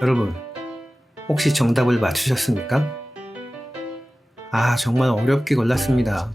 여러분, 혹시 정답을 맞추셨습니까? 아, 정말 어렵게 골랐습니다.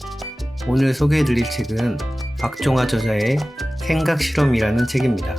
오늘 소개해드릴 책은 박종화 저자의 생각 실험이라는 책입니다.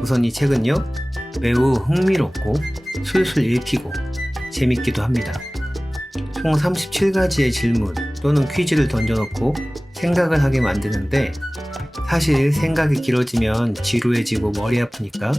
우선 이 책은요, 매우 흥미롭고 술술 읽히고 재밌기도 합니다. 총 37가지의 질문 또는 퀴즈를 던져놓고 생각을 하게 만드는데 사실 생각이 길어지면 지루해지고 머리 아프니까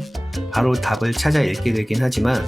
바로 답을 찾아 읽게 되긴 하지만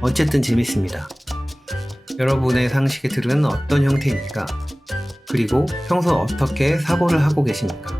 어쨌든 재밌습니다. 여러분의 상식의 틀은 어떤 형태입니까? 그리고 평소 어떻게 사고를 하고 계십니까?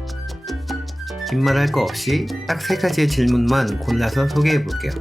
긴말할 거 없이 딱 세 가지의 질문만 골라서 소개해 볼게요.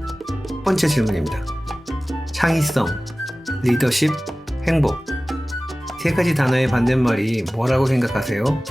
첫 번째 질문입니다. 창의성, 리더십, 행복. 세 가지 단어의 반대말이 뭐라고 생각하세요?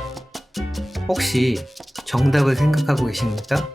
혹시 정답을 생각하고 계십니까?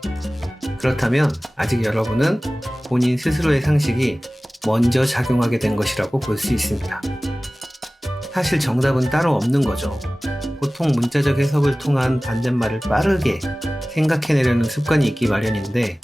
그렇다면 아직 여러분은 본인 스스로의 상식이 먼저 작용하게 된 것이라고 볼 수 있습니다. 사실 정답은 따로 없는 거죠. 보통 문자적 해석을 통한 반대말을 빠르게 생각해내려는 습관이 있기 마련인데,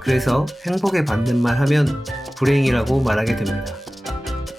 그래서 행복의 반대말 하면 불행이라고 말하게 됩니다.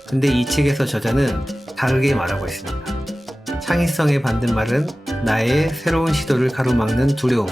근데 이 책에서 저자는 다르게 말하고 있습니다. 창의성의 반대말은 나의 새로운 시도를 가로막는 두려움.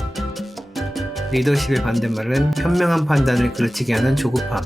리더십의 반대말은 현명한 판단을 그르치게 하는 조급함.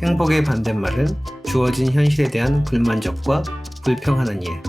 행복의 반대말은 주어진 현실에 대한 불만족과 불평하는 일.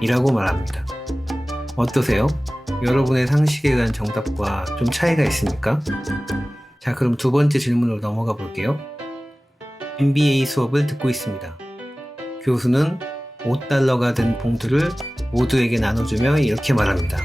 이라고 말합니다. 어떠세요? 여러분의 상식에 대한 정답과 좀 차이가 있습니까? 자, 그럼 두 번째 질문으로 넘어가 볼게요. MBA 수업을 듣고 있습니다. 교수는 5달러가 된 봉투를 모두에게 나눠주며 이렇게 말합니다.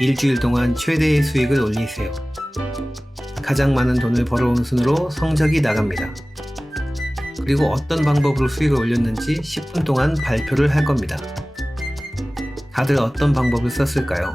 일주일 동안 최대의 수익을 올리세요. 가장 많은 돈을 벌어온 순으로 성적이 나갑니다. 그리고 어떤 방법으로 수익을 올렸는지 10분 동안 발표를 할 겁니다. 다들 어떤 방법을 썼을까요?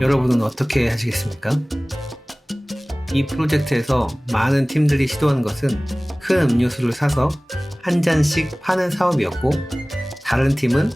여러분은 어떻게 하시겠습니까? 이 프로젝트에서 많은 팀들이 시도한 것은 큰 음료수를 사서 한 잔씩 파는 사업이었고 다른 팀은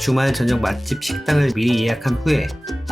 주말 저녁 맛집 식당을 미리 예약한 후에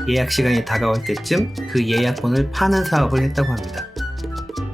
예약 시간이 다가올 때쯤 그 예약권을 파는 사업을 했다고 합니다.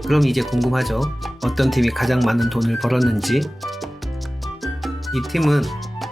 그럼 이제 궁금하죠? 어떤 팀이 가장 많은 돈을 벌었는지? 이 팀은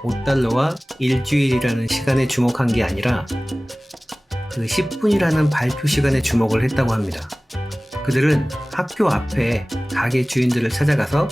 5달러와 일주일이라는 시간에 주목한 게 아니라 그 10분이라는 발표 시간에 주목을 했다고 합니다. 그들은 학교 앞에 가게 주인들을 찾아가서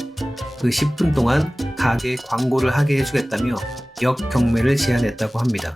그 10분 동안 가게 광고를 하게 해주겠다며 역 경매를 제안했다고 합니다.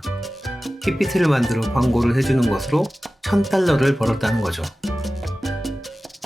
PPT를 만들어 광고를 해주는 것으로 1000달러를 벌었다는 거죠.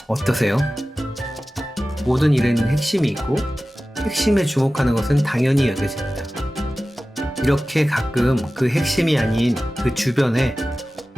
어떠세요? 모든 일에는 핵심이 있고 핵심에 주목하는 것은 당연히 여겨집니다. 이렇게 가끔 그 핵심이 아닌 그 주변에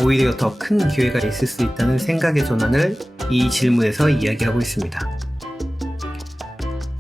오히려 더 큰 기회가 있을 수 있다는 생각의 전환을 이 질문에서 이야기하고 있습니다.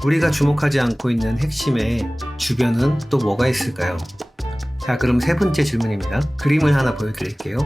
우리가 주목하지 않고 있는 핵심의 주변은 또 뭐가 있을까요? 자, 그럼 세 번째 질문입니다. 그림을 하나 보여드릴게요.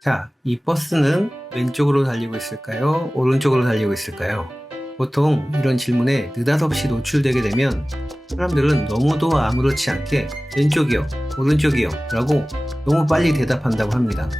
자, 이 버스는 왼쪽으로 달리고 있을까요? 오른쪽으로 달리고 있을까요? 보통 이런 질문에 느닷없이 노출되게 되면 사람들은 너무도 아무렇지 않게 왼쪽이요, 오른쪽이요 라고 너무 빨리 대답한다고 합니다.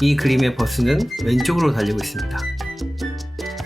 이 그림의 버스는 왼쪽으로 달리고 있습니다.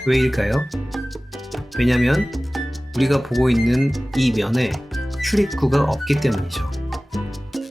왜일까요? 왜냐면 우리가 보고 있는 이 면에 출입구가 없기 때문이죠.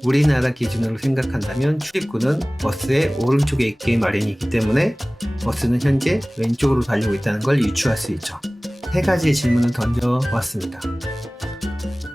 우리나라 기준으로 생각한다면 출입구는 버스의 오른쪽에 있기 마련이기 때문에 버스는 현재 왼쪽으로 달리고 있다는 걸 유추할 수 있죠. 세 가지의 질문을 던져왔습니다.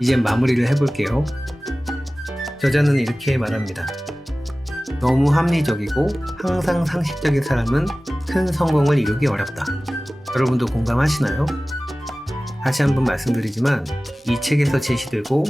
이제 마무리를 해볼게요. 저자는 이렇게 말합니다. 너무 합리적이고 항상 상식적인 사람은 큰 성공을 이루기 어렵다. 여러분도 공감하시나요? 다시 한번 말씀드리지만 이 책에서 제시되고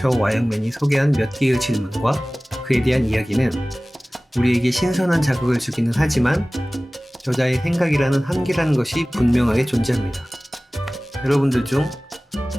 저 와영맨이 소개한 몇 개의 질문과 그에 대한 이야기는 우리에게 신선한 자극을 주기는 하지만 저자의 생각이라는 한계라는 것이 분명하게 존재합니다. 여러분들 중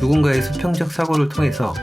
누군가의 수평적 사고를 통해서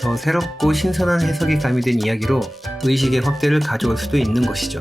더 새롭고 신선한 해석이 가미된 이야기로 의식의 확대를 가져올 수도 있는 것이죠.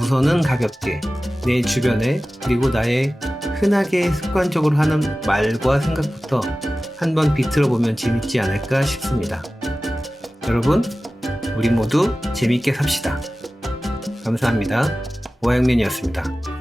우선은 가볍게 내 주변에 그리고 나의 흔하게 습관적으로 하는 말과 생각부터 한번 비틀어 보면 재밌지 않을까 싶습니다. 여러분, 우리 모두 재밌게 삽시다. 감사합니다. 오양면이었습니다.